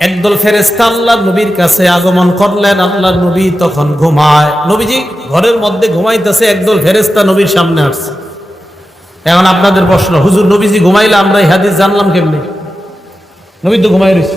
একদল নবীর কাছে করলেন নবী তখন ঘুমায়। নবীজি ঘরের মধ্যে ঘুমাইতেছে, একদল নবীর সামনে আসছে। এখন আপনাদের প্রশ্ন, হুজুর নবীজি ঘুমাইলে আমরা এই হাদিস জানলাম কেমনে? নবী তো ঘুমাই রয়েছে।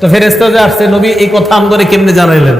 তো ফেরেস্তা যে আসছে, নবী এই কথা আমগরে কেমনে জানাইলেন?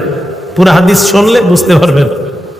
পুরো হাদিস শুনলে বুঝতে পারবেন।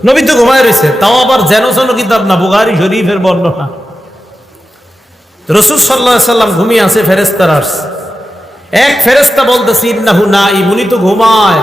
নবী তো ঘুমাই রয়েছে, তাও আবার যেন যেন কিতাব না বুগারি শরীফের বর্ণনা। রসুল সাল্লাহ সাল্লাম ঘুমিয়ে আছে ফেরেস্তার আসছে এক ফেরেস্তা বলতেছে ইন্নাহু না ইমুনি তো ঘুমায়।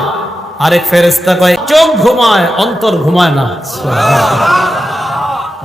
আরেক ফেরেস্তা কয় চোখ ঘুমায় অন্তর ঘুমায় না।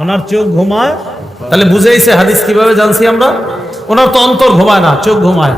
ওনার চোখ ঘুমায়। তাহলে বুঝেইছে হাদিস কীভাবে জানছি আমরা? ওনার তো অন্তর ঘুমায় না চোখ ঘুমায়।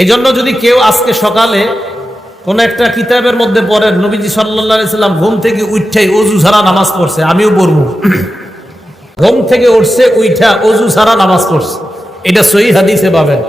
এই জন্য যদি কেউ আজকে সকালে কোন একটা কিতাবের মধ্যে পড়েন নবীজি সাল্লাহ সাল্লাম ঘুম থেকে উঠাই অজু ছাড়া নামাজ পড়ছে আমিও পড়ব। ঘুম থেকে উঠছে, উইঠা অজু ছাড়া নামাজ পড়ছে। এটা সহি হাদিসে পাবেন।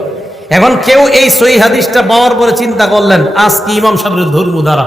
এখন কেউ এই সহি হাদিসটা পাওয়ার পরে চিন্তা করলেন, আজ কি ইমাম সাহেবের ধর্ম দ্বারা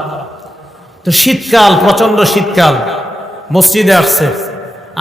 তো শীতকাল প্রচণ্ড শীতকাল। মসজিদে আসছে।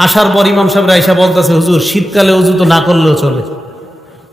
আসার পর ইমাম সাহেব আইসা বলতেছে, হুজুর, শীতকালে উজু তো না করলেও চলে।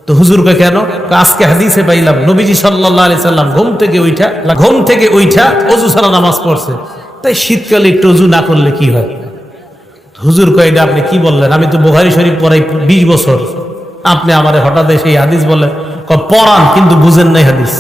তো হুজুরকে কেন? আজকে হাদিসে পাইলাম, নবীজি সাল্লাহ আলি সাল্লাম ঘুম থেকে উইঠা, ঘুম থেকে উইঠা অজু ছাড়া নামাজ পড়ছে। তাই শীতকালে একটু অজু না করলে কি হয়? হুজুর কয়টা আপনি কি বললেন? আমি তো বোহারি শরীফ পড়াই বিশ বছর। আপনি আমার হঠাৎ সেই হাদিস বলে পড়ান, কিন্তু বুঝেন নাই হাদিস।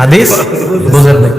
হাদিস? বুঝেন নাই।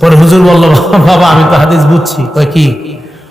পরে হুজুর বলল, বাবা, আমি তো হাদিস বুঝছি। কয়, কি?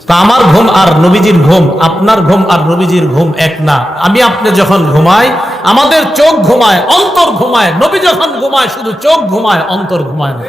তো আমার ঘুম আর নবীজির ঘুম, আপনার ঘুম আর নবীজির ঘুম এক না। আমি আপনি যখন ঘুমাই, আমাদের চোখ ঘুমায়, অন্তর ঘুমায়, নবী যখন ঘুমায়, শুধু চোখ ঘুমায়, অন্তর ঘুমায় না।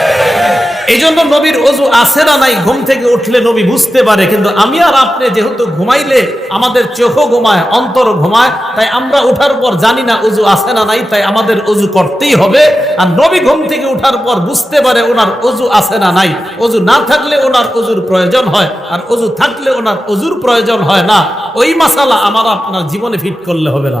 এই জন্য নবীর অজু আছে না নাই? ঘুম থেকে উঠলে নবী বুঝতে পারে, কিন্তু আমি আর আপনি যেহেতু ঘুমাইলে আমাদের চোখও ঘুমায়, অন্তর ঘুমায়, তাই আমরা উঠার পর জানি না অজু আছে না নাই, তাই আমাদের অজু করতেই হবে। আর নবী ঘুম থেকে উঠার পর বুঝতে পারে ওনার অজু আছে না নাই। অজু না থাকলে ওনার অজুর প্রয়োজন হয়, আর অজু থাকলে ওনার অজুর প্রয়োজন হয় না। ওই মাসালা আমার আপনার জীবনে ফিট করলে হবে না।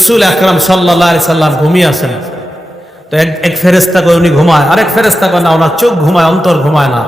রসুল আকরাম সাল্লাহ সাল্লাম ঘুমিয়ে আসেন। তো এক এক ফেরেস্তা কয়, উনি ঘুমায়। আরেক ফেরেস্তা কয়, না, ওনার চোখ ঘুমায়, অন্তর ঘুমায় না।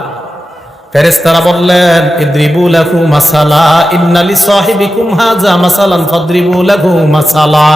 ফেরেস্তারা বললেন, ইদ্রিবু লাহু মাসালা ইন্নালি সাহিবিকুম হাজা মাসালান ফাদ্রিবু লাহু মাসালা।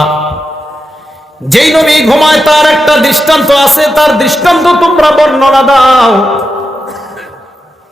যেই নবী ঘুমায়, তার একটা দৃষ্টান্ত আছে, তার দৃষ্টান্ত তোমরা বর্ণনা দাও।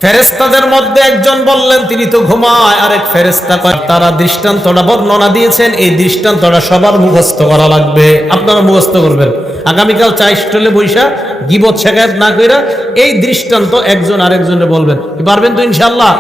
ফেরেস্তাদের মধ্যে একজন বললেন, তিনি তো ঘুমায়। আরেক ফেরেস্তা তারা দৃষ্টান্তটা বর্ণনা দিয়েছেন, এই দৃষ্টান্তটা সবার মুখস্থ করা লাগবে। আপনারা মুখস্থ করবেন। আগামীকাল চা স্টলে বৈশা গিবত শেখায়ত না কইরা এই দৃষ্টান্ত একজন আরেকজনে বলবেন। পারবেন তো ইনশাল্লাহ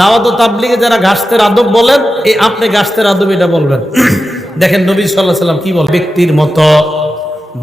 দাওয়াত তাবলিগে যারা গাছতের আদব বলেন, এই আপনি গাছতের আদব এটা বলবেন। দেখেন নবী সাল্লাহ সাল্লাম কি বল ব্যক্তির মতো।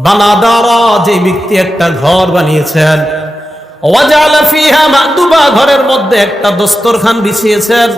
বানাদারা যে ব্যক্তি একটা ঘর বানিয়েছেন ঘরের মধ্যে একটা দস্তরখান বিছিয়েছেন।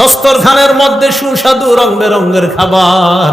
দস্তরখানের মধ্যে সুস্বাদু রং বেরঙ্গের খাবার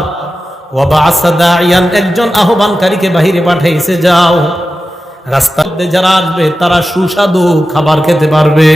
একজন আহ্বানকারীকে বাহিরে পাঠাইছে, যাও। রাস্তার মধ্যে যারা আসবে, তারা সুস্বাদু খাবার খেতে পারবে।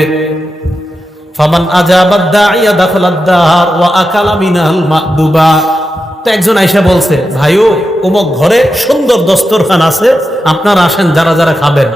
একজন আইসা বলছে, ভাইও অমুক ঘরে সুন্দর দস্তরখান আছে, আপনারা আসেন যারা যারা খাবেন।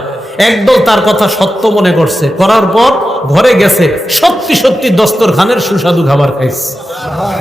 একদল তার কথা সত্য মনে করছে। করার পর ঘরে গেছে, সত্যি সত্যি দস্তরখানের সুস্বাদু খাবার খাইছে।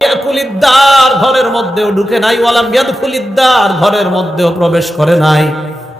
ইয়াকুলিদ্দার ঘরের মধ্যেও ঢুকে নাই, ওয়ালাম ইয়াদখুলিদ্দার ঘরের মধ্যেও প্রবেশ করে নাই।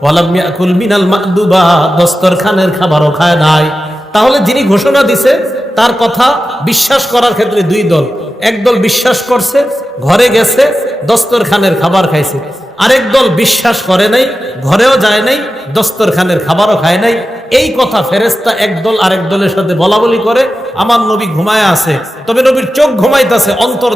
ওয়ালাম ইয়াকুল মিনাল মাদুবা দস্তরখানের খাবারও খায় নাই। তাহলে যিনি ঘোষণা দিছে, তার কথা বিশ্বাস করার ক্ষেত্রে দুই দল। একদল বিশ্বাস করছে, ঘরে গেছে, দস্তরখানের খাবার খাইছে। আরেক দল বিশ্বাস করে নাই ঘরেও যায় নাই দস্তরখানের খাবারও খায় নাই। এই কথা ফেরেস্তা একদল আরেক দলের সাথে বলা বলি করে আমার নবী ঘুমায় আছে তবে নবীর চোখ ঘুমাইতেছে অন্তর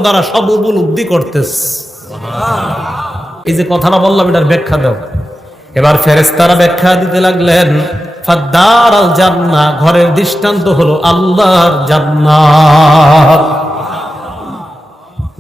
দ্বারা সব উপলব্ধি করতেছে। এই যে কথাটা বললাম এটার ব্যাখ্যা দাও। এবার ফেরেস্তারা ব্যাখ্যা দিতে লাগলেন ফাদ্দার আল জান্না ঘরের দৃষ্টান্ত হলো আল্লাহর জান্নাত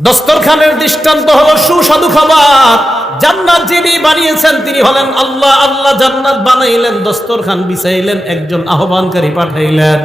দস্তরখানের দৃষ্টান্ত হলো সুস্বাদু খাবার। জান্নাত যিনি বানিয়েছেন, তিনি হলেন আল্লাহ। আল্লাহ জান্নাত বানাইলেন, দস্তরখান বিছাইলেন, একজন আহ্বানকারী পাঠাইলেন।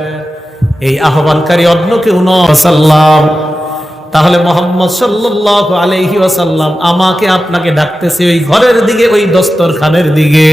এই আহ্বানকারী অন্য কেউ নসাল্লাম তাহলে মোহাম্মদ সাল্লাহ আলহি ওয়াসাল্লাম আমাকে আপনাকে ডাকতেছে ওই ঘরের দিকে, ওই দস্তরখানের দিকে।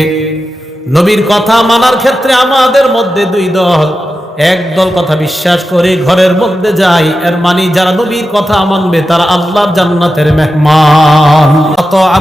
নবীর কথা মানার ক্ষেত্রে আমাদের মধ্যে দুই দল। একদল কথা বিশ্বাস করে ঘরের মধ্যে যায়। এর মানে যারা নবীর কথা মানবে, তারা আল্লাহর জান্নাতের মেহমান।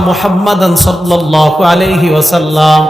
মুহাম্মাদান সাল্লাল্লাহু আলাইহি ওয়াসাল্লাম।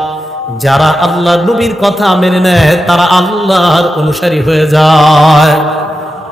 যারা আল্লাহর নবীর কথা মেনে নেয়, তারা আল্লাহর অনুসারী হয়ে যায়।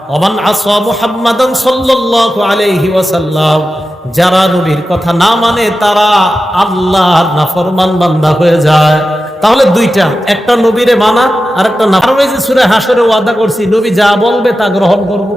ওমান আসওয়া মুহাম্মাদান সাল্লাল্লাহু আলাইহি ওয়াসাল্লাম। যারা নবীর কথা না মানে তারা আল্লাহর নাফরমান বান্দা হয়ে যায়। তাহলে দুইটা, একটা নবীরে মানা আর একটা না। কারণ যে সূরা হাসরে ওয়াদা করছি, নবী যা বলবে তা গ্রহণ করব।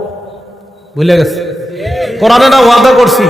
বুঝলে গেছে? কোরআনে না ওয়াদা করছি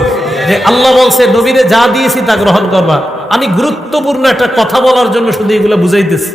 যে আল্লাহ বলছে, নবীরে যা দিয়েছি তা গ্রহণ করবা। আমি গুরুত্বপূর্ণ একটা কথা বলার জন্য শুধু এগুলো বুঝাইতেছি।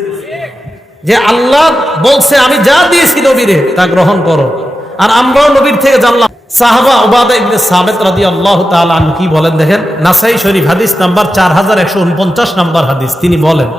যে আল্লাহ বলছে, আমি যা দিয়েছি নবীরে তা গ্রহণ করো। আর আমরাও নবীর থেকে জানলাম, সাহাবা ওবাদা ইবনে সাবেত রাদিয়াল্লাহু তাআলা আনহু কি বলেন দেখেন? নাসাই শরীফ হাদিস নাম্বার 4149 নাম্বার হাদিস, তিনি বলেন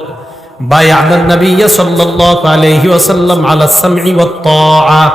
বায়ানা নবী সাল্লাল্লাহু আলাইহি ওয়াসাল্লাম আলা সামঈ ওয়াত তাআ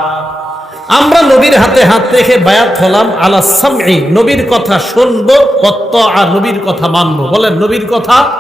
আমরা নবীর হাতে হাত রেখে বায়াত হলাম আলা সামঈ, নবীর কথা শুনব ওয়াত তাআ নবীর কথা মানবো। বলেন, নবীর কথা?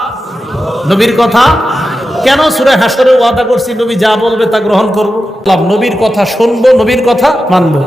নবীর কথা? কেন সুরে হাসরে ওয়াদা করছি? নবী যা বলবে তা গ্রহণ করব। নবীর কথা শুনব, নবীর কথা মানবো।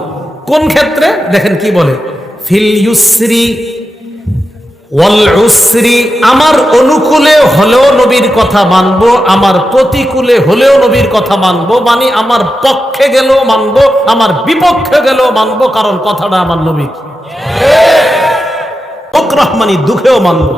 কোন ক্ষেত্রে? দেখেন কি বলে, ফিল ইউসরি আমার অনুকূলে হলেও নবীর কথা মানবো, আমার প্রতিকূলে হলেও নবীর কথা মানবো মানে আমার পক্ষে গেলেও মানবো, আমার বিপক্ষে গেলেও মানবো, কারণ কথাটা আমার নবী রহমানি দুঃখেও মানবো।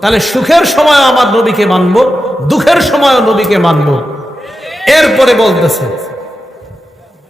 তাহলে সুখের সময় আমার নবীকে মানবো, দুঃখের সময় নবীকে মানবো। এরপরে বলতেছে ওয়ানলা নুনাজি আল আমর আহলা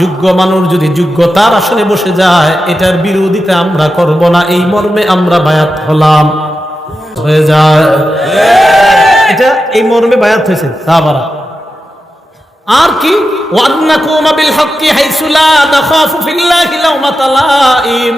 যোগ্য মানুষ যদি যোগ্যতার আসনে বসে যায়, এটার বিরোধিতা আমরা করব না, এই মর্মে আমরা বায়াত হলাম। হয়ে যায়। এটা এই মর্মে বায়াত হয়েছে আর কি? ওয়ান্নাকুম বিল হক্কি হাইসু লা নাখাফু ফিল্লাহি লাউমাতা লাইম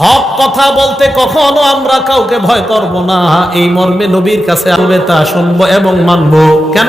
হক কথা বলতে কখনো আমরা কাউকে ভয় করব না। এই মর্মে নবীর কাছে আসবে তা শুনব এবং মানব। কেন?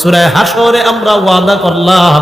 সুরায় হাসরে আমরা ওয়াদা করলাম।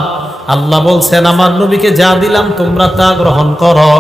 আল্লাহ বলছেন, আমার নবীকে যা দিলাম তোমরা তা গ্রহণ করো।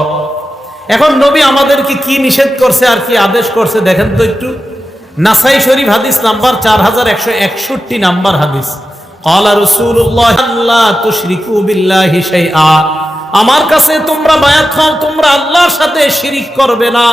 এখন নবী আমাদেরকে কি নিষেধ করছে আর কি আদেশ করছে দেখেন তো একটু। নাসাই শরীফ হাদিস নাম্বার চার হাজার একশো একষট্টি নাম্বার হাদিস। কলা রসুল্লাহ আল্লাহ তুশরিকু বিল্লাহি শাইআ। আমার কাছে তোমরা বায়াত খাও, তোমরা আল্লাহর সাথে শিরিক করবে না।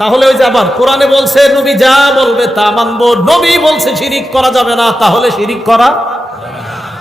তাহলে ওই যে আবার কোরআনে বলছে, নবী যা বলবে তা মানবো, নবী বলছে শিরিক করা যাবে না, তাহলে শিরিক করা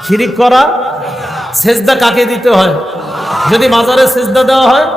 শিরিক করা সেজদা কাকে দিতে হয়? যদি মাজারে সেজদা দেওয়া হয়,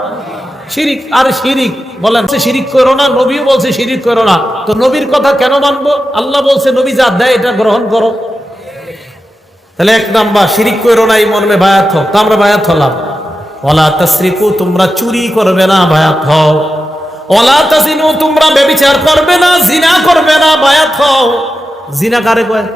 শিরিক, আর শিরিক বলেন শিরিক করো না, নবীও বলছে শিরিক করো না। তো নবীর কথা কেন মানবো? আল্লাহ বলছে, নবী যা দেয় এটা গ্রহণ করো। তাহলে এক নাম্বার, শিরিক করো না এই মর্মে বায়াত হোক তো আমরা বায়াত হলাম। ওলা তাসরিকু তোমরা চুরি করবে না বায়াত হও ওলা তাসিনু তোমরা বেবিচার করবে না জিনা করবে না বায়াত হও জিনা কারে কয়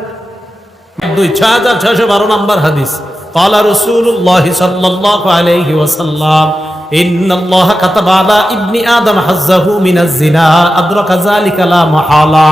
দুই ছয় হাজার ছয়শো বারো নম্বর হাদিস قال رسول الله صلى الله عليه وسلم إن الله كتب على ابن آدم حظه من الزنا أدرك ذلك لا محالة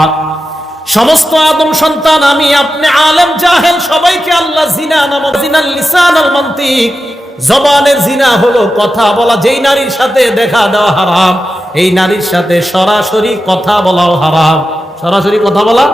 সমস্ত আদম সন্তান আমি আপনি আলেম জাহেল সবাইকে আল্লাহ জিনা নামক জিনাল লিসান আল মান্তিক জবানের জিনা হলো কথা বলা, যেই নারীর সাথে দেখা দেওয়া হারাম, এই নারীর সাথে সরাসরি কথা বলাও হারাম। সরাসরি কথা বলা?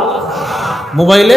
মোবাইলে?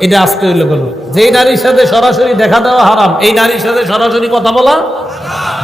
এটা আজকে হইল গেল যেই নারীর সাথে সরাসরি দেখা দেওয়া হারাম, এই নারীর সাথে সরাসরি কথা বলা?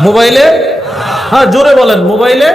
মোবাইলে? হ্যাঁ জোরে বলেন, মোবাইলে?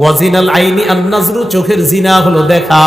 ওয়াজিনাল আইনি আন্নাজরু চোখের জিনা হলো দেখা।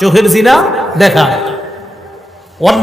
চোখের জিনা দেখা। রং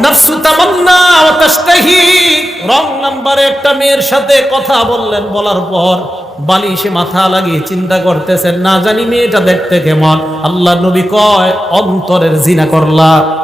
মেয়ের সাথে কথা বললেন, বলার পর বালিশে মাথা লাগিয়ে চিন্তা করতেছেন, না জানি মেয়েটা দেখতে কেমন। আল্লাহ নবী কয়, অন্তরের জিনা করলা।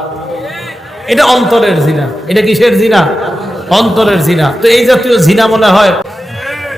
এটা অন্তরের জিনা। এটা কিসের জিনা? অন্তরের জিনা। তো এই জাতীয় জিনা মনে হয়।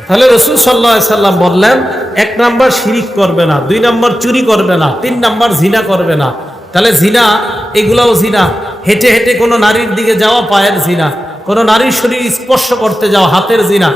তাহলে রসুল সাল্লাহ সাল্লাম বললেন, এক নাম্বার শিরিক করবে না, দুই নাম্বার চুরি করবে না, তিন নাম্বার জিনা করবে না। তাহলে জিনা, এগুলাও জিনা। হেঁটে হেঁটে কোনো নারীর দিকে যাওয়া পায়ের জিনা, কোনো নারীর শরীর স্পর্শ করতে যাওয়া হাতের জিনা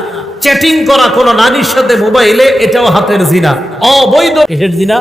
চ্যাটিং করা কোনো নারীর সাথে মোবাইলে এটাও হাতের জিনা, অবৈধ কিসের জিনা,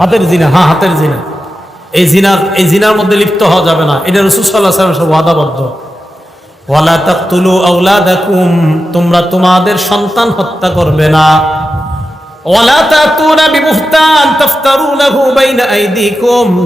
হাতের জিনা হ্যাঁ হাতের জিনা। এই জিনার এই জিনার মধ্যে লিপ্ত হওয়া যাবে না। এটা রসুল সাল্লাহ সাল্লাম সব ওয়াদাবদ্ধ। ওয়ালা তাকতুলু তোমরা তোমাদের সন্তান হত্যা করবে না।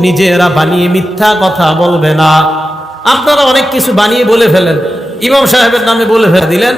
নিজেরা বানিয়ে মিথ্যা কথা বলবে না। আপনারা অনেক কিছু বানিয়ে বলে ফেলেন। ইমাম সাহেবের নামে বলে ফেলে দিলেন।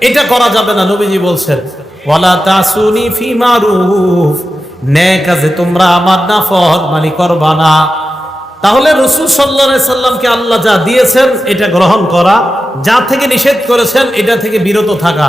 এটা করা যাবে না, নবীজি বলছেন, ওয়ালা তাসুনি ফি মারুফ। ন্যায় কাজে তোমরা আমার না ফর মানে করবা তাহলে রসুল সাল্লাহ সাল্লামকে আল্লাহ যা দিয়েছেন, এটা গ্রহণ করা, যা থেকে নিষেধ করেছেন, এটা থেকে বিরত থাকা।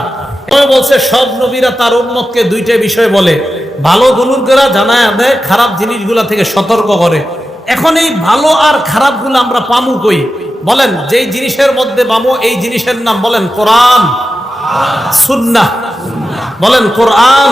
বলছে, সব নবীরা তার উম্মতকে দুইটা বিষয় বলে। ভালো গুণুরগেরা জানায় দেয়, খারাপ জিনিসগুলা থেকে সতর্ক করে। এখন এই ভালো আর খারাপগুলো আমরা পামু কই? বলেন, যেই জিনিসের মধ্যে পামু, এই জিনিসের নাম বলেন কোরআন সুন্না বলেন কোরআন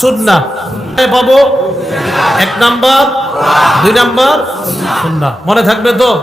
সুন্না পাবো? এক নাম্বার, দুই নাম্বার? সুন্দর মনে থাকবে তো?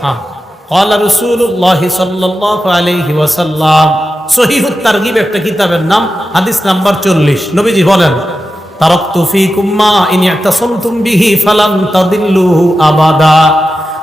হ্যাঁ।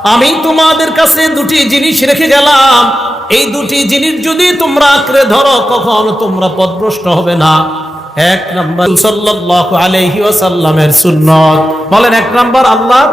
আমি তোমাদের কাছে দুটি জিনিস রেখে গেলাম। এই দুটি জিনিস যদি তোমরা আঁকড়ে ধরো, কখনো তোমরা পদভ্রষ্ট হবে না। এক নাম্বার সাল্লাল্লাহু আলাইহি ওয়াসাল্লামের সুন্নত। বলেন এক নাম্বার আল্লাহ,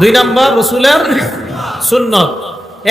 দুই নাম্বার রসুলের সুন্নত।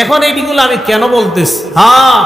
এখন এইগুলো আমি কেন বলতেছি? হ্যাঁ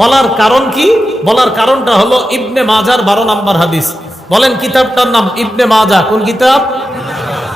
বলার কারণ কি? বলার কারণটা হলো ইবনে মাজার বারো নাম্বার হাদিস। বলেন কিতাবটার নাম ইবনে মাজা, কোন কিতাব?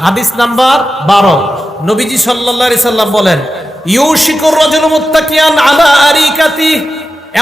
হাদিস নাম্বার বারো। নবীজি আলাইহি সাল্লাম বলেন, ইউশিকুর রাজুল মুত্তাকিয়ান আলা আরিকাতি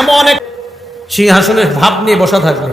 এমন এক সিংহাসনের ভাব নিয়ে বসা থাকবে।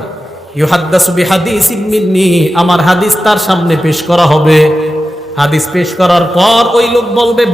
মিন্নি, আমার হাদিস তার সামনে পেশ করা হবে। হাদিস পেশ করার পর ওই লোক বলবে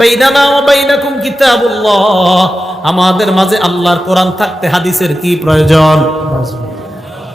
আমাদের মাঝে আল্লাহর কোরআন থাকতে হাদিসের কি প্রয়োজন?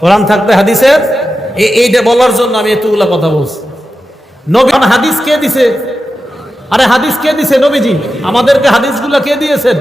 কোরআন থাকতে হাদিসের? এইটা বলার জন্য আমি এতগুলা কথা বলছি। নবী হাদিস কে দিছে? আরে হাদিস কে দিছে নবীজি? আমাদেরকে হাদিসগুলো কে দিয়েছেন?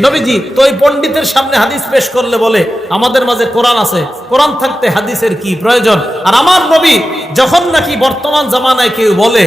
নবীজি, তো ওই পণ্ডিতের সামনে হাদিস পেশ করলে বলে, আমাদের মাঝে কোরআন আছে। কোরআন থাকতে হাদিসের কি প্রয়োজন? আর আমার নবী যখন নাকি বর্তমান জামানায় কেউ বলে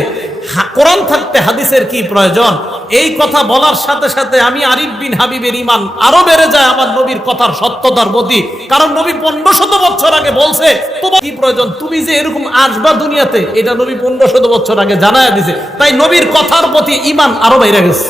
কোরআন থাকতে হাদিসের কি প্রয়োজন? এই কথা বলার সাথে সাথে আমি আরিফ বিন হাবিবের ইমান আরও বেড়ে যায় আমার নবীর কথার সত্যতার প্রতি। কারণ নবী পনেরো শত বছর আগে বলছে, তোমার কি প্রয়োজন? তুমি যে এরকম আসবা দুনিয়াতে, এটা নবী পনেরো শত বছর আগে জানায় দিছে। তাই নবীর কথার প্রতি ইমান আরও বেড়ে গেছে।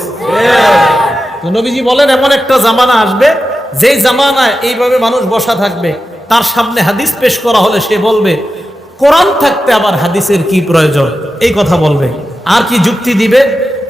নবীজি বলেন, এমন একটা জামানা আসবে যেই জামানায় এইভাবে মানুষ বসা থাকবে, তার সামনে হাদিস পেশ করা হলে সে বলবে, কোরআন থাকতে আবার হাদিসের কি প্রয়োজন? এই কথা বলবে। আর কি যুক্তি দিবে?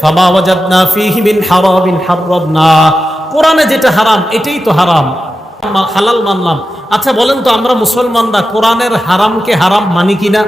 ফামা ওয়াজাদনা ফীহি মিন হারামিন হাররামনা। কোরআনে যেটা হারাম, এটাই তো হারাম। হালাল মানলাম। আচ্ছা বলেন তো, আমরা মুসলমানরা কোরআনের হারামকে হারাম মানি কিনা?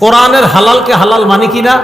কোরআনের হালালকে হালাল মানি কিনা?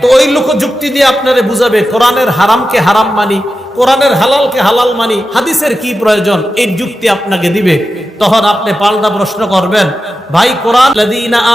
তো ওই লোক যুক্তি দিয়ে আপনারে বুঝাবে, কোরআনের হারামকে হারাম মানি, কোরআনের হালালকে হালাল মানি। হাদিসের কি প্রয়োজন? এই যুক্তি আপনাকে দিবে। তখন আপনি পাল্টা প্রশ্ন করবেন, ভাই, কোরআন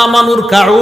আমানুর কাউ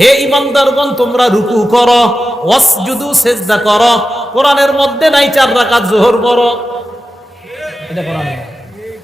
হে ইমানদারগণ তোমরা রুকু করো, ওয়াসজুদু, সেজদা করো, কোরআনের মধ্যে নাই চার রাকাত জোহর করো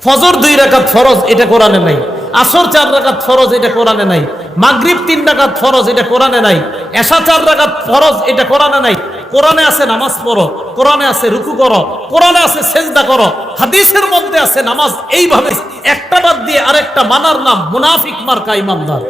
ফজর দুই রাকাত ফরজ, এটা কোরআনে নাই। আসর চার রাকাত ফরজ, এটা কোরআনে নাই। মাগরিব তিন রাকাত ফরজ, এটা কোরআনে নাই। এশা চার রাকাত ফরজ, এটা কোরআনে নাই। কোরআনে আছে নামাজ পড়ো, কোরআনে আছে রুকু করো, কোরআনে আছে সেজদা করো, হাদিসের মধ্যে আছে নামাজ এইভাবে, একটা বাদ দিয়ে আরেকটা মানার নাম মুনাফিক মার্কা ইমানদার।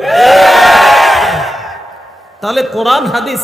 তাহলে কোরআন, হাদিস,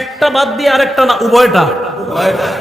একটা বাদ দিয়ে আরেকটা না, উভয়টা?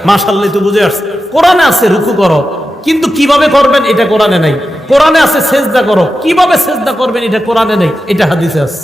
মাশাল্লাহ তো বুঝে আসছে। কোরআনে আছে রুকু করো, কিন্তু কীভাবে করবেন এটা কোরআনে নাই। কোরআনে আছে সেজদা করো, কীভাবে সেজদা করবেন এটা কোরআনে নেই, এটা হাদিসে আছে।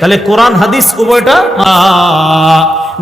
তাহলে কোরআন, হাদিস, উভয়টা?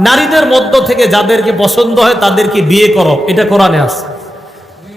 নারীদের মধ্য থেকে যাদেরকে পছন্দ হয় তাদেরকে বিয়ে করো। এটা কোরআনে আছে।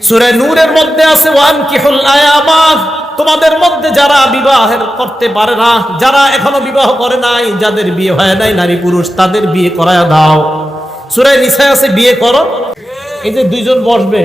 সূরা নূরের মধ্যে আছে ওয়ান কিহুল আয়ামাত তোমাদের মধ্যে যারা বিবাহের করতে পারে না, যারা এখনও বিবাহ করে নাই, যাদের বিয়ে হয় নাই, নারী পুরুষ, তাদের বিয়ে করায় দাও। সূরা নিসায় আছে, বিয়ে করো। এই যে দুইজন বসবে,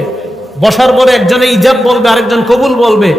বসার পরে একজনে ইজাব বলবে, আরেকজন কবুল বলবে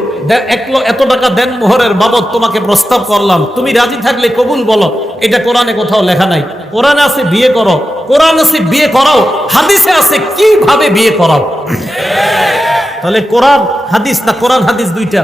এত টাকা দেন মোহরের বাবদ, তোমাকে প্রস্তাব করলাম। তুমি রাজি থাকলে কবুল বলো। এটা কোরআনে কোথাও লেখা নাই। কোরআনে আছে বিয়ে করো, কোরআন আছে বিয়ে করাও, হাদিসে আছে কীভাবে বিয়ে করাও? তাহলে কোরআন হাদিস না কোরআন হাদিস দুইটা?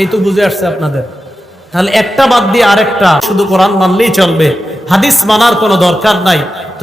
এই তো বুঝে আসছে আপনাদের। তাহলে একটা বাদ দিয়ে আরেকটা, শুধু কোরআন মানলেই চলবে। হাদিস মানার কোনো দরকার নাই।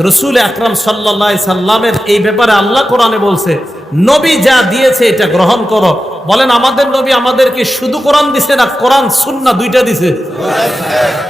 রসুল আকরাম সাল্লাহ সাল্লামের এই ব্যাপারে আল্লাহ কোরআনে বলছে, নবী যা দিয়েছে এটা গ্রহণ করো। বলেন, আমাদের নবী আমাদেরকে শুধু কোরআন দিছে না, কোরআন সুন্না দুইটা দিছে?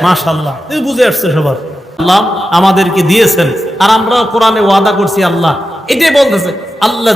মাশাল্লাহ এই বুঝে আসছে সবার। আল্লাহ আমাদেরকে দিয়েছেন। আর আমরা কোরআনে ওয়াদা করছি, আল্লাহ এটাই বলতেছে আল্লাহ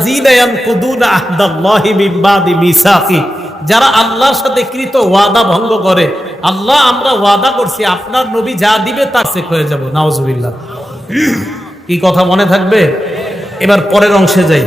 যারা আল্লাহর সাথে কৃত ওয়াদা ভঙ্গ করে, আল্লাহ আমরা ওয়াদা করছি, আপনার নবী যা দিবে তার চেক হয়ে যাব নাওজুবিল্লাহ কি কথা মনে থাকবে? এবার পরের অংশে যাই।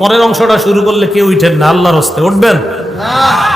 পরের অংশটা শুরু করলে কেউ উঠেন না, আল্লাহর হস্তে উঠবেন?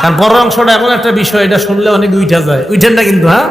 কারণ পরের অংশটা এমন একটা বিষয়, এটা শুনলে অনেক উঠা যায়। উঠেন না কিন্তু হ্যাঁ?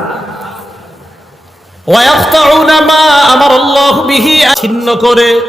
ছিন্ন করে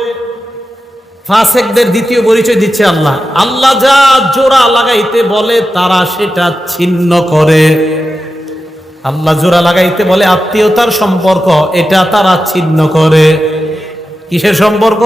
ফাসেকদের দ্বিতীয় পরিচয় দিচ্ছে আল্লাহ। আল্লাহ যা জোড়া লাগাইতে বলে, তারা সেটা ছিন্ন করে। আল্লাহ জোড়া লাগাইতে বলে আত্মীয়তার সম্পর্ক, এটা তারা ছিন্ন করে। কিসের সম্পর্ক?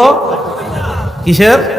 কিসের?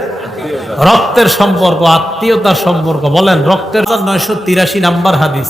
রক্তের সম্পর্ক, আত্মীয়তার সম্পর্ক, বলেন রক্তের নয়শো তিরাশি নাম্বার হাদিস।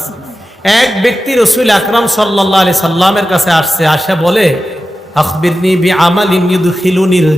এক ব্যক্তি রসুল আকরাম সাল্লাহ আলি সাল্লামের কাছে আসছে, আসে বলে, আখবিরনি বি আমালিন ইউদখিলুনিল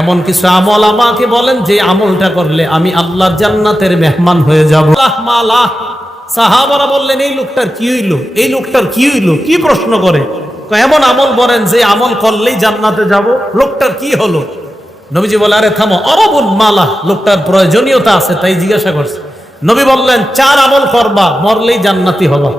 এমন কিছু আমল আমাকে বলেন যে আমলটা করলে আমি আল্লাহর জান্নাতের মেহমান হয়ে যাব। মালা। সাহাবারা বললেন, এই লোকটার কি হইল? এই লোকটার কি হইল? কি প্রশ্ন করে? এমন আমল বলেন যে আমল করলেই জান্নাতে যাব। লোকটার কি হলো? নবীজি বলে, আরে থামো অরবুল মালা, লোকটার প্রয়োজনীয়তা আছে, তাই জিজ্ঞাসা করছে। নবী বললেন, চার আমল করবা, মরলেই জান্নাতি হবা।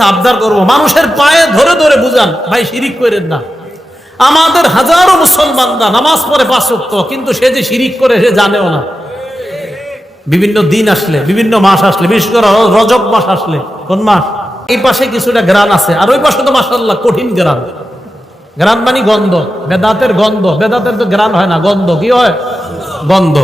আবদার মানুষের পায়ে ধরে ধরে বুঝান, ভাই শিরিক করেন না। আমাদের হাজারো মুসলমানরা নামাজ পড়ে কিন্তু সে যে শিরিক করে, সে জানেও না। বিভিন্ন দিন আসলে, বিভিন্ন মাস আসলে, বিশেষ করে র- রজব মাস আসলে, কোন মাস? এই পাশে কিছুটা গ্রান আছে, আর ওই পাশে তো মাসাল্লাহ কঠিন গ্রান। গ্রান মানে গন্ধ, বেদাতের গন্ধ। বেদাতের তো গ্রান হয় না, গন্ধ। কি হয়? গন্ধ।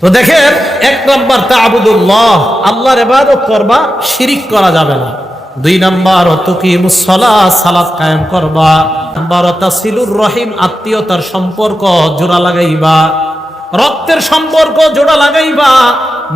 তো দেখেন, এক নম্বর তা আবুদুল্লাহ আল্লাহর এবাদত করবা, শিরিক করা যাবে না। দুই নম্বর তুকিমুসলা সালাত কায়েম করবা। নম্বর রহিম, আত্মীয়তার সম্পর্ক জোড়া লাগাইবা। রক্তের সম্পর্ক জোড়া লাগাইবা,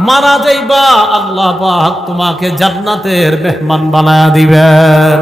মারা যাইবা, আল্লাহ পাক তোমাকে জান্নাতের মেহমান বানায়া দিবেন।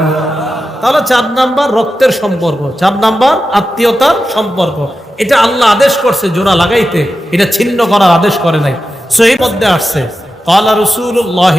তাহলে চার নাম্বার রক্তের সম্পর্ক, চার নাম্বার আত্মীয়তার সম্পর্ক। এটা আল্লাহ আদেশ করছে জোড়া লাগাইতে, এটা ছিন্ন করার আদেশ করে নাই। সেই মধ্যে আসছে কালা রসুল্লাহ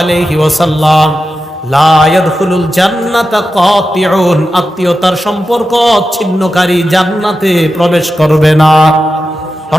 আলহি ওসাল্লাম আত্মীয়তার সম্পর্ক ছিন্নকারী জান্নাতে প্রবেশ করবে না।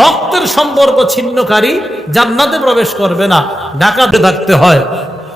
রক্তের সম্পর্ক ছিন্নকারী জান্নাতে প্রবেশ করবে না ঢাকাতে থাকতে হয়।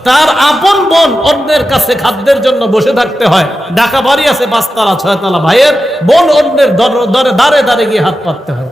তার আপন বোন অন্যের কাছে খাদ্যের জন্য বসে থাকতে হয়। ঢাকা বাড়ি আছে, পাঁচতলা, ছয়তলা ভাইয়ের বোন অন্যের দরে দাঁড়ে দাঁড়ে গিয়ে হাত পাততে হয়।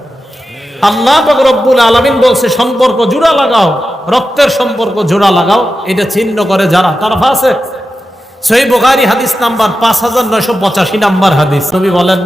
আল্লাহ রব্বুল আলামিন বলছে, সম্পর্ক জোড়া লাগাও, রক্তের সম্পর্ক জোড়া লাগাও, এটা ছিন্ন করে যারা। তারা ফাসে সহি হাদিস নাম্বার পাঁচ হাজার নয়শো পঁচাশি নাম্বার হাদিস। বলেন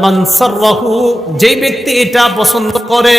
যেই ব্যক্তি এটা পছন্দ করে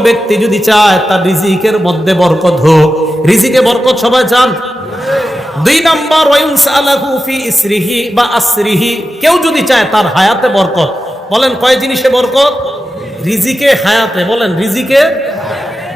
ব্যক্তি যদি চায়, তার মধ্যে বরকত রিজিকে বরকত সবাই দুই নম্বর বা কেউ যদি চায়, তার হায়াতে বরকত। বলেন, কয় জিনিসে বরকত? রিজিকে হায়াতে। বলেন, রিজিকে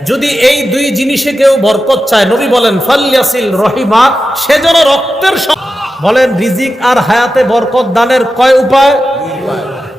যদি এই দুই জিনিসে কেউ বরকত চায়, নবী বলেন, ফালিয়াসিল রহিমা সে যেন রক্তের বলেন, রিজিক আর হায়াতে বরকত দানের কয় উপায়?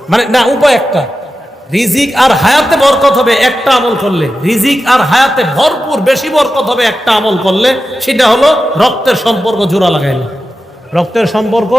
মানে না, উপায় একটা। রিজিক আর হায়াতে বরকত হবে একটা আমল করলে। রিজিক আর হায়াতে ভরপুর বেশি বরকত হবে একটা আমল করলে, সেটা হলো রক্তের সম্পর্ক জোড়া লাগাইলে। রক্তের সম্পর্ক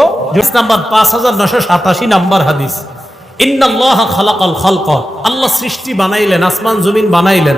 নাম্বার পাঁচ হাজার নশো সাতাশি নাম্বার হাদিস। ইন্নাল্লাহ খালাকাল খালক আল্লাহ সৃষ্টি বানাইলেন, আসমান, জমিন বানাইলেন।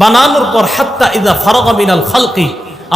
বানানোর পর হাত্তা ইদা ফারগা মিনাল খালকি।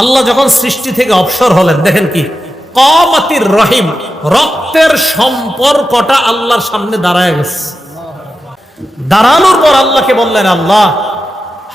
আল্লাহ যখন সৃষ্টি থেকে অবসর হলেন, দেখেন কি? কমাতির রহিম, রক্তের সম্পর্কটা আল্লাহর সামনে দাঁড়ায় গেছে। দাঁড়ানোর পর আল্লাহকে বললেন, আল্লাহ,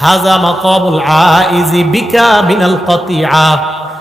হাজা মাকাবুল আইজি বিকা বিনাল কতিয়া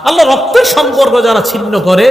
আল্লাহ রক্তের সম্পর্ক যারা ছিন্ন করে,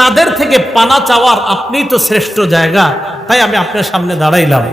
তাদের থেকে পানা চাওয়ার আপনি তো শ্রেষ্ঠ জায়গা। তাই আমি আপনার সামনে দাঁড়াইলাম।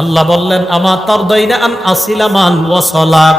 আল্লাহ বললেন, আমা আন আসিলামান ওয়াসলাত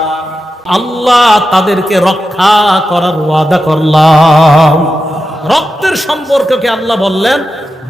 আল্লাহ তাদেরকে রক্ষা করার ওয়াদা করলাম। রক্তের সম্পর্ককে আল্লাহ বললেন,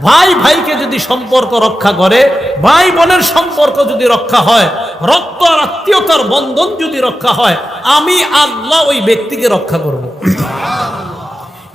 ভাই ভাইকে যদি সম্পর্ক রক্ষা করে, ভাই বোনের সম্পর্ক যদি রক্ষা হয়, রক্ত আর আত্মীয়তার বন্ধন যদি রক্ষা হয়, আমি আল্লাহ ওই ব্যক্তিকে রক্ষা করব।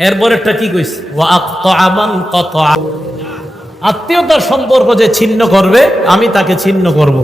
এরপরেরটা কি কইছে? ওয়া আমান কত আত্মীয়তার সম্পর্ক যে ছিন্ন করবে, আমি তাকে ছিন্ন করব।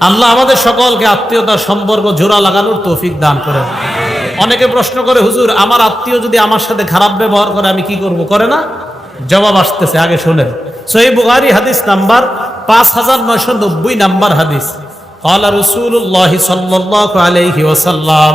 আল্লাহ আমাদের সকলকে আত্মীয়তার সম্পর্ক জোড়া লাগানোর তৌফিক দান করে অনেকে প্রশ্ন করে, হুজুর, আমার আত্মীয় যদি আমার সাথে খারাপ ব্যবহার করে, আমি কি করব? করে না। জবাব আসতেছে, আগে শোনেন। সহি বুহারি হাদিস নাম্বার পাঁচ হাজার নয়শো নব্বই নাম্বার হাদিস। আল্লাহ রসুল্লাহ আলহি ওসাল্লাম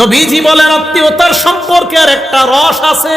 নবীজি বলেন, আত্মীয়তার সম্পর্কের একটা রস আছে।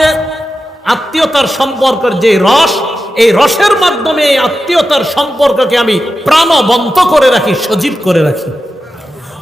আত্মীয়তার সম্পর্কের যে রস এই রসের মাধ্যমে আত্মীয়তার সম্পর্ককে আমি প্রাণবন্ত করে রাখি, সজীব করে রাখি।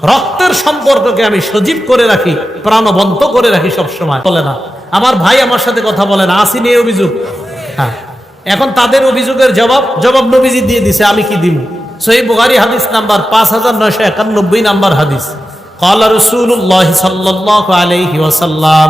রক্তের সম্পর্ককে আমি সজীব করে রাখি, প্রাণবন্ত করে রাখি সবসময়। বলে না। আমার ভাই আমার সাথে কথা বলে না। আসি এই অভিযোগ। হ্যাঁ। এখন তাদের অভিযোগের জবাব জবাব নবীজি দিয়ে দিছে, আমি কি দিব সহি বুগারি হাদিস নাম্বার পাঁচ হাজার নয়শো একানব্বই নাম্বার হাদিস। কলা রসুল্লাহ সাল্লাহ আলহি ওয়াসাল্লাম।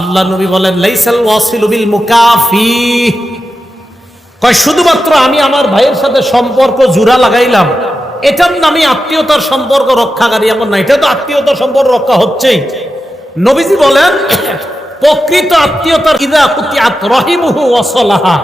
আল্লাহ নবী বলেন, লাইসাল ওয়াসিলু বিল মুকাফি। কয়, শুধুমাত্র আমি আমার ভাইয়ের সাথে সম্পর্ক জোড়া লাগাইলাম। এটার নামে আত্মীয়তার সম্পর্ক রক্ষাকারী এমন না। এটা তো আত্মীয়তার সম্পর্ক রক্ষা হচ্ছেই। নবীজি বলেন, প্রকৃত আত্মীয়তার ইদা কুতিয়াত রহিমুহু ওয়াসলাহা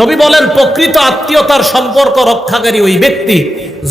নবী বলেন, প্রকৃত আত্মীয়তার সম্পর্ক রক্ষাকারী ওই ব্যক্তি।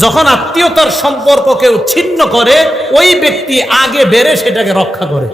যখন আত্মীয়তার সম্পর্ক কেউ ছিন্ন করে, ওই ব্যক্তি আগে বেড়ে সেটাকে রক্ষা করে।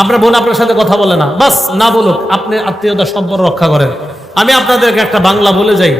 আপনার বোন আপনার সাথে কথা বলে না। বাস, না বলুক, আপনি আত্মীয়তার সম্পর্ক রক্ষা করেন। আমি আপনাদেরকে একটা বাংলা বলে যাই।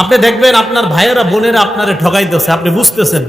আপনি দেখবেন আপনার ভাইয়েরা, বোনেরা আপনারে ঠকাইতেছে আপনি বুঝতেছেন।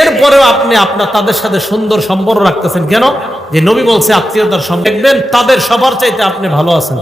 এরপরেও আপনি আপনার তাদের সাথে সুন্দর সম্পর্ক রাখতেছেন। কেন? যে নবী বলছে, আত্মীয়তার সম্পর্ক। দেখবেন তাদের সবার চাইতে আপনি ভালো আছেন।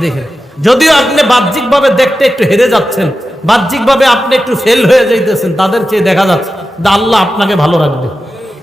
দেখেন, যদিও আপনি বাহ্যিকভাবে দেখতে একটু হেরে যাচ্ছেন, বাহ্যিকভাবে আপনি একটু ফেল হয়ে যাইতেছেন, তাদের চেয়ে দেখা যাচ্ছে। আল্লাহ আপনাকে ভালো রাখবে।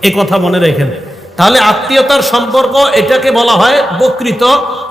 এই কথা মনে রেখেন। তাহলে আত্মীয়তার সম্পর্ক, এটাকে বলা হয় বকৃত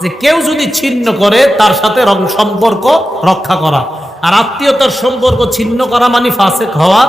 যে কেউ যদি ছিন্ন করে, তার সাথে সম্পর্ক রক্ষা করা। আর আত্মীয়তার সম্পর্ক ছিন্ন করা মানে ফাসেক হওয়া,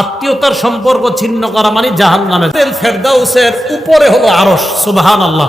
আত্মীয়তার সম্পর্ক ছিন্ন করা মানে জাহান নামে ফেরদাউসের উপরে হলো আরস সুবাহান আল্লাহ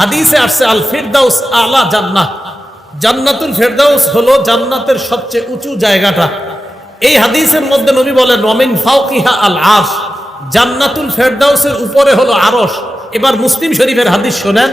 হাদিসে আসছে, আল ফিরদাউস আলা জান্নাত জান্নাতুল ফেরদাউস হলো জান্নাতের সবচেয়ে উঁচু জায়গাটা। এই হাদিসের মধ্যে নবী বলেন রমিন ফাউকিহা আল আরশ। জান্নাতুল ফেরদাউসের উপরে হলো আরশ। এবার মুসলিম শরীফের হাদিস শোনেন,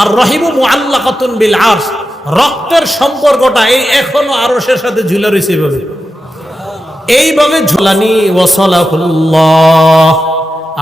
আর রহিমু মুআল্লাকাতুন বিল আরশ রক্তের সম্পর্কটা এই এখনও আরশের সাথে ঝুলে রয়েছে এভাবে। এইভাবে ঝুলানি, ওয়াসালাহুল্লাহ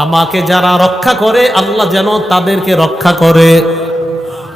আমাকে যারা রক্ষা করে, আল্লাহ যেন তাদেরকে রক্ষা করে।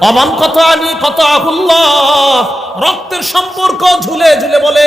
অমান কত আনি কত আহুল্লাহ রক্তের সম্পর্ক ঝুলে ঝুলে বলে,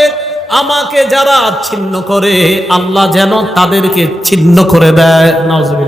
আমাকে যারা ছিন্ন করে, আল্লাহ যেন তাদেরকে ছিন্ন করে দেয়। নাউজুবিল্লাহ।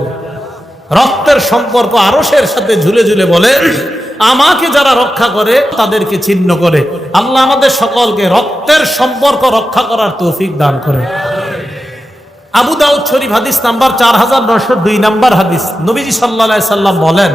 রক্তের সম্পর্ক আরসের সাথে ঝুলে ঝুলে বলে, আমাকে যারা রক্ষা করে তাদেরকে ছিন্ন করে। আল্লাহ আমাদের সকলকে রক্তের সম্পর্ক রক্ষা করার তৌফিক দান করে। আবু দাউদ শরীফ হাদিস নাম্বার চার হাজার নশো দুই নাম্বার হাদিস। নবীজি সাল্লাহ সাল্লাম বলেন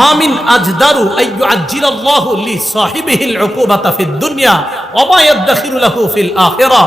মামিন আজদারু আইয়ু আজ্জিলাল্লাহু লি সাহিবিহিল উকুবাতা ফিদ দুনিয়া, ওয়া ইয়াদখিরু লাহু ফিল আখিরাহ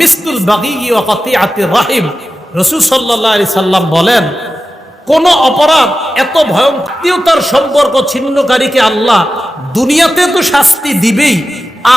মিসলুল বাগী ওয়া কাতিআতির রাহিম। রাসূল সাল্লাল্লাহু আলাইহি সাল্লাম বলেন কোন অপরাধ, এত ভয়ঙ্করতার সম্পর্ক ছিন্নকারীকে আল্লাহ দুনিয়াতে তো শাস্তি দিবেই,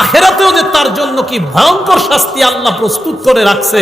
আখেরাতেও যে তার জন্য কি ভয়ঙ্কর শাস্তি আল্লাহ প্রস্তুত করে রাখছে,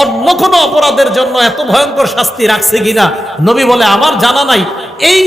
অন্য কোন অপরাধের জন্য এত ভয়ঙ্কর শাস্তি রাখছে কিনা? নবী বলে, আমার জানা নাই। এই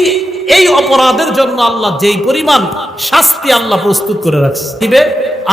এই অপরাধের জন্য আল্লাহ যেই পরিমাণ শাস্তি আল্লাহ প্রস্তুত করে রাখছে, দিবে,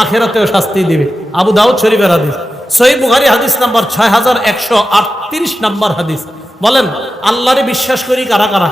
আখেরাতেও শাস্তি দিবে। আবু দাউদ শরীফের হাদিস সহি বুখারি হাদিস নাম্বার ছয় হাজার একশো আটত্রিশ নাম্বার হাদিস। বলেন, আল্লাহরে বিশ্বাস করি কারা কারা?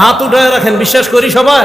হাত উঠে রাখেন, বিশ্বাস করি সবাই।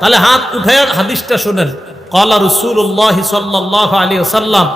তাহলে হাত উঠে হাদিসটা শুনেন। কলা রসুল্লাহ সাল্লাহ আলী সাল্লাম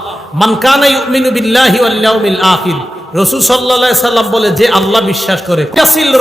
সাল্লাম বলে, যে আল্লাহ বিশ্বাস করে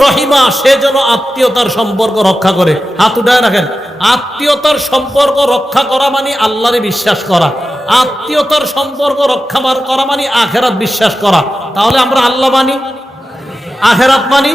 রহিমা, সে যেন আত্মীয়তার সম্পর্ক রক্ষা করে। হাত উঠায় রাখেন, আত্মীয়তার সম্পর্ক রক্ষা করা মানে আল্লাহরে বিশ্বাস করা। আত্মীয়তার সম্পর্ক রক্ষা করা মানে আখেরাত বিশ্বাস করা। তাহলে আমরা আল্লাহ মানি? আখেরাত মানি?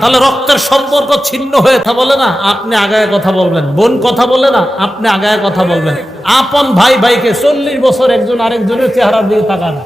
তাহলে রক্তের সম্পর্ক ছিন্ন হয়ে বলে না, আপনি আগায় কথা বলবেন। বোন কথা বলে না, আপনি আগায় কথা বলবেন। আপন ভাই ভাইকে চল্লিশ বছর একজন আরেকজনের চেহারার দিকে তাকান।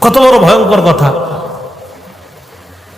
কত বড় ভয়ঙ্কর কথা।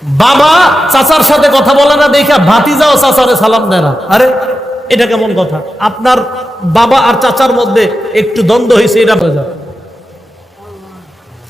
বাবা চাচার সাথে কথা বলে না, দেখে ভাতিজাও চাচারে সালাম দেয় না। আরে এটা কেমন কথা? আপনার বাবা আর চাচার মধ্যে একটু দ্বন্দ্ব হয়েছে, এটা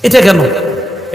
এটা কেন?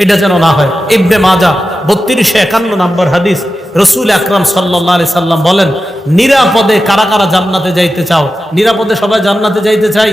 এটা যেন না হয়। ইবনে মাজা বত্রিশশো একান্ন নম্বর হাদিস রসুল আকরাম সাল্লাহ আলি সাল্লাম বলেন, নিরাপদে কারা কারা জান্নাতে যাইতে চাও? নিরাপদে সবাই জান্নাতে যাইতে চাই?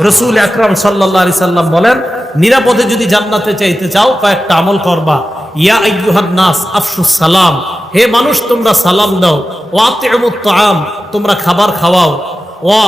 রসুল আকরাম সাল্লাহ আলি সাল্লাম বলেন, নিরাপদে যদি জান্নাতে চাইতে চাও, কয়েকটা আমল করবা। ইয়া আইয়ুহান নাস আফসুস সালাম। হে মানুষ, তোমরা সালাম দাও। ওয়াতিমুত তাআম। তোমরা খাবার খাওয়াও। ওয়া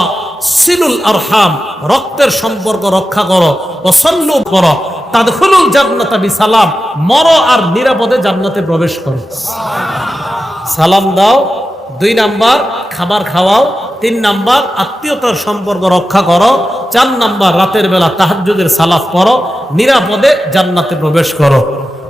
সিলুল আরহাম, রক্তের সম্পর্ক রক্ষা করো। ওসল্লু করো তাদখুলুল জান্নাতা বিসালাম, মরো আর নিরাপদে জান্নাতে প্রবেশ করো। সালাম দাও। দুই নাম্বার, খাবার খাওয়াও। তিন নাম্বার, আত্মীয়তার সম্পর্ক রক্ষা করো। চার নাম্বার, রাতের বেলা তাহাজ্জুদের সালাফ করো নিরাপদে জান্নাতে প্রবেশ করো।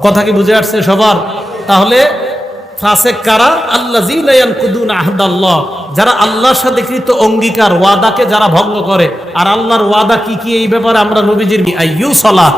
কথা কি বুঝে আসছে সবার? তাহলে ফাসেক কারা? আল্লাহ যারা আল্লাহর সাথে কৃত অঙ্গীকার, ওয়াদাকে যারা ভঙ্গ করে। আর আল্লাহর ওয়াদা কি কি এই ব্যাপারে আমরা নবীজির আইয়ু সলা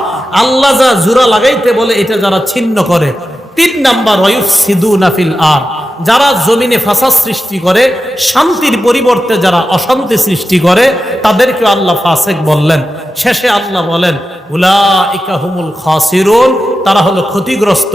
আল্লাহ যা জুরা লাগাইতে বলে, এটা যারা ছিন্ন করে। তিন নাম্বার ওয়ুফ সিদু নাফিল আর। যারা জমিনে ফাসাদ সৃষ্টি করে, শান্তির পরিবর্তে যারা অশান্তি সৃষ্টি করে তাদেরকে আল্লাহ ফাসেক বললেন। শেষে আল্লাহ বলেন উলা ইকাহুমুল খাসিরুন। তারা হলো ক্ষতিগ্রস্ত।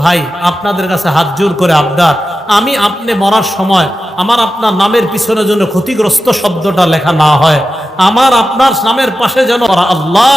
ভাই, আপনাদের কাছে হাত জোর করে আবদার। আমি আপনি মরার সময় আমার আপনার নামের পিছনে যেন ক্ষতিগ্রস্ত শব্দটা লেখা না হয়। আমার আপনার নামের পাশে যেন আল্লাহ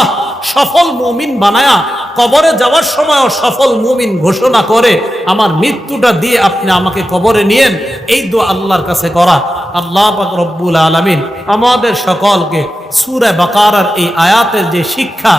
সফল মুমিন বানায়া কবরে যাওয়ার সময় সফল মুমিন ঘোষণা করে আমার মৃত্যুটা দিয়ে আপনি আমাকে কবরে নিয়েন এই দোয়া আল্লাহর কাছে করা। আল্লাহ রব্বুল আলামিন আমাদের সকলকে সুরে বাকারার এই আয়াতের যে শিক্ষা,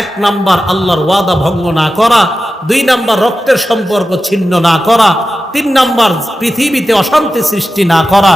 এক নাম্বার আল্লাহর ওয়াদা ভঙ্গ না করা দুই নাম্বার রক্তের সম্পর্ক ছিন্ন না করা, তিন নাম্বার পৃথিবীতে অশান্তি সৃষ্টি না করা,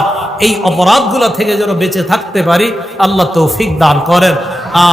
এই অপরাধগুলো থেকে যেন বেঁচে থাকতে পারি, আল্লাহ তৌফিক দান করেন।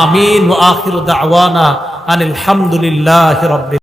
আমিন আখির দাওয়ানা আনিল হামদুলিল্লাহ